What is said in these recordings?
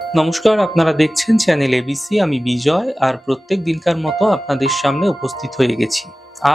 নমস্কার, আপনারা দেখছেন চ্যানেল এবিসি আমি বিজয়, আর প্রত্যেক দিনকার মতো আপনাদের সামনে উপস্থিত হয়ে গেছি।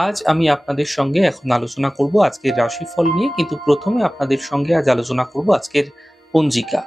আজ আমি আপনাদের সঙ্গে এখন আলোচনা করব আজকের রাশিফল নিয়ে, কিন্তু প্রথমে আপনাদের সঙ্গে আজ আলোচনা করব আজকের পঞ্জিকা।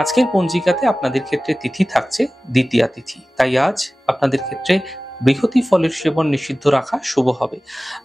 আজকের পঞ্জিকাতে আপনাদের ক্ষেত্রে তিথি থাকছে দ্বিতীয়া তিথি। তাই আজ আপনাদের ক্ষেত্রে বৃহতি ফলের সেবন নিষিদ্ধ রাখা শুভ হবে।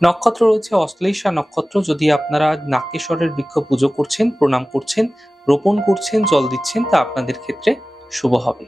নক্ষত্র রয়েছে অশ্লেষা নক্ষত্র, যদি আপনারা আজ নাক্যেশ্বরের বৃক্ষ পুজো করছেন, প্রণাম করছেন, রোপণ করছেন, জল দিচ্ছেন, তা আপনাদের ক্ষেত্রে শুভ হবে।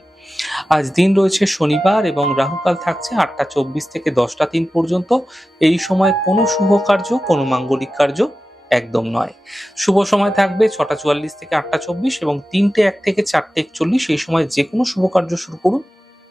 আজ দিন রয়েছে শনিবার এবং রাহুকাল থাকছে আটটা চব্বিশ থেকে দশটা তিন পর্যন্ত। এই সময় কোনো শুভ কার্য, কোনো মাঙ্গলিক কার্য একদম নয়। শুভ সময় থাকবে ছটা চুয়াল্লিশ থেকে আটটা চব্বিশ এবং তিনটে এক থেকে চারটে একচল্লিশ। এই সময় যে কোনো শুভ কার্য শুরু করুন।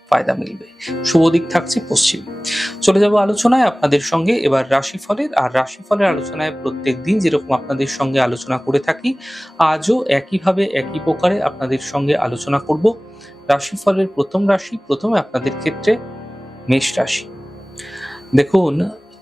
ফায়দা মিলবে। শুভ দিক থাকছে পশ্চিম। চলে যাব আলোচনায় আপনাদের সঙ্গে। এবার রাশিফলের, আর রাশিফলের আলোচনায় প্রত্যেক দিন যেরকম আপনাদের সঙ্গে আলোচনা করে থাকি, আজও একইভাবে একই প্রকারে আপনাদের সঙ্গে আলোচনা করব। রাশিফলের প্রথম রাশি, প্রথমে আপনাদের ক্ষেত্রে মেষ রাশি। দেখুন,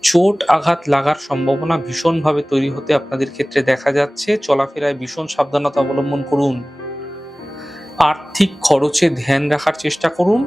চোট আঘাত লাগার সম্ভাবনা ভীষণভাবে তৈরি হতে আপনাদের ক্ষেত্রে দেখা যাচ্ছে। চলাফেরায় ভীষণ সাবধানতা অবলম্বন করুন। আর্থিক খরচে ধ্যান রাখার চেষ্টা করুন।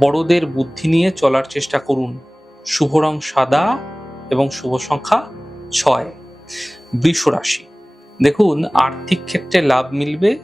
বড়দের বুদ্ধি নিয়ে চলার চেষ্টা করুন। শুভ রং সাদা এবং শুভ সংখ্যা ছয়। বৃষ রাশি। দেখুন, আর্থিক ক্ষেত্রে লাভ মিলবে।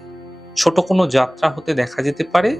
ছোট কোনো যাত্রা হতে দেখা যেতে পারে।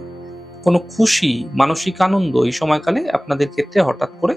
কোনো খুশি, মানসিক আনন্দ এই সময়কালে আপনাদের ক্ষেত্রে হঠাৎ করে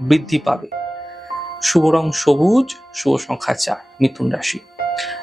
বৃদ্ধি পাবে। শুভ রং সবুজ, শুভ সংখ্যা চার, মিথুন রাশি।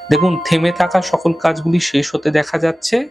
দেখুন, থেমে থাকা সকল কাজগুলি শেষ হতে দেখা যাচ্ছে।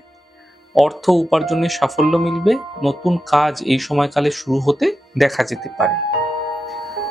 অর্থ উপার্জনের সাফল্য মিলবে, নতুন কাজ এই সময়কালে শুরু হতে দেখা যেতে পারে।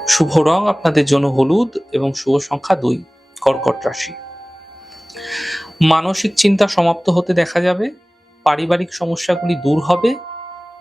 শুভ রং আপনাদের জন্য হলুদ এবং শুভ সংখ্যা দুই, কর্কট রাশি। মানসিক চিন্তা সমাপ্ত হতে দেখা যাবে, পারিবারিক সমস্যাগুলি দূর হবে,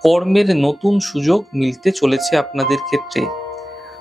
কর্মের নতুন সুযোগ মিলতে চলেছে আপনাদের ক্ষেত্রে।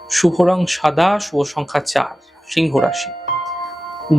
শুভ রং সাদা, শুভ সংখ্যা চার, সিংহ রাশি।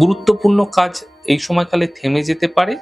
গুরুত্বপূর্ণ কাজ এই সময়কালে থেমে যেতে পারে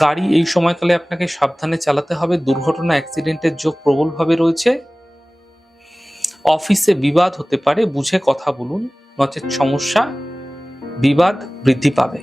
গাড়ি এই সময়কালে আপনাকে সাবধানে চালাতে হবে। দুর্ঘটনা, অ্যাক্সিডেন্টের যোগ প্রবলভাবে রয়েছে। অফিসে বিবাদ হতে পারে, বুঝে কথা বলুন। নচেত সমস্যা, বিবাদ বৃদ্ধি পাবে।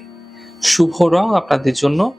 শুভ রং আপনাদের জন্য,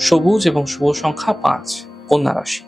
সবুজ এবং শুভ সংখ্যা পাঁচ, কন্যা রাশি।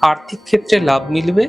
আর্থিক ক্ষেত্রে লাভ মিলবে,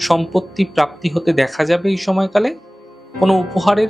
সম্পত্তি প্রাপ্তি হতে দেখা যাবে এই সময়কালে। কোনো উপহারের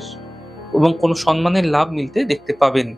এবং কোনো সম্মানের লাভ মিলতে দেখতে পাবেন।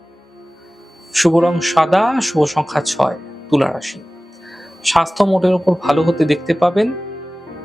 শুভ রং সাদা, শুভ সংখ্যা ছয়, তুলা রাশি। স্বাস্থ্য মোটের ওপর ভালো হতে দেখতে পাবেন।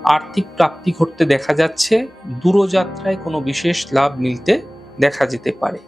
আর্থিক প্রাপ্তি ঘটতে দেখা যাচ্ছে। দূরযাত্রায় কোনো বিশেষ লাভ মিলতে দেখা যেতে পারে।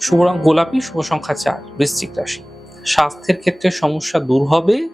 শুভ রং গোলাপি, শুভ সংখ্যা চার, বৃশ্চিক রাশি। স্বাস্থ্যের ক্ষেত্রে সমস্যা দূর হবে।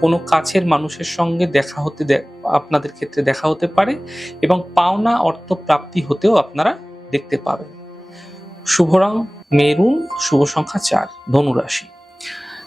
কোনো কাছের মানুষের সঙ্গে দেখা হতে আপনাদের ক্ষেত্রে দেখা হতে পারে এবং পাওনা অর্থ প্রাপ্তি হতেও আপনারা দেখতে পাবেন। শুভ রং মেরুন শুভ সংখ্যা চার, ধনুরাশি।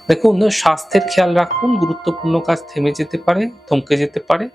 দেখুন, স্বাস্থ্যের খেয়াল রাখুন, গুরুত্বপূর্ণ কাজ থেমে যেতে পারে, থমকে যেতে পারে,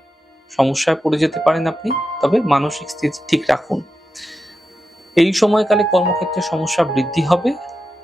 সমস্যায় পড়ে যেতে পারেন আপনি, তবে মানসিক স্থিতি ঠিক রাখুন। এই সময়কালে কর্মক্ষেত্রে সমস্যা বৃদ্ধি হবে,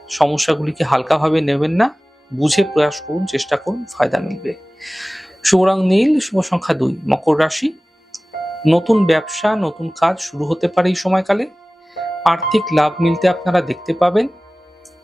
সমস্যাগুলিকে হালকাভাবে নেবেন না, বুঝে প্রয়াস করুন, চেষ্টা করুন, ফায়দা মিলবে। শুভ রং নীল, শুভ সংখ্যা দুই, মকর রাশি। নতুন ব্যবসা, নতুন কাজ শুরু হতে পারে এই সময়কালে আর্থিক লাভ মিলতে আপনারা দেখতে পাবেন।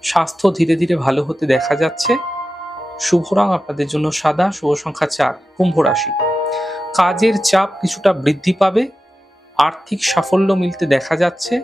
স্বাস্থ্য ধীরে ধীরে ভালো হতে দেখা যাচ্ছে। শুভ রং আপনাদের জন্য সাদা, শুভ সংখ্যা চার, কুম্ভ রাশি। কাজের চাপ কিছুটা বৃদ্ধি পাবে। আর্থিক সাফল্য মিলতে দেখা যাচ্ছে।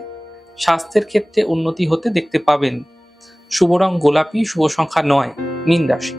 স্বাস্থ্যের ক্ষেত্রে উন্নতি হতে দেখতে পাবেন। শুভ রং গোলাপি, শুভ সংখ্যা নয়, মীন রাশি।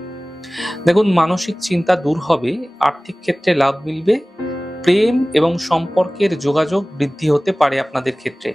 দেখুন, মানসিক চিন্তা দূর হবে, আর্থিক ক্ষেত্রে লাভ মিলবে। প্রেম এবং সম্পর্কের যোগাযোগ বৃদ্ধি হতে পারে আপনাদের ক্ষেত্রে।